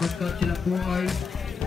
po ay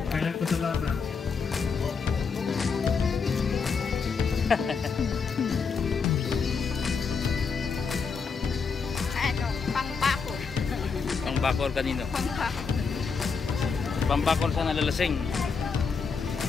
ay nagpasalamat. Ano, pangpako. Pambakor kanino? Pangpako. Pambakor sa nalalasing.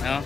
No?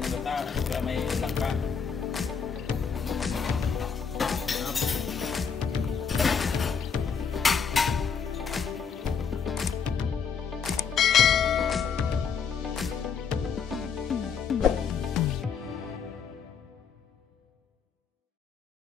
我们上班。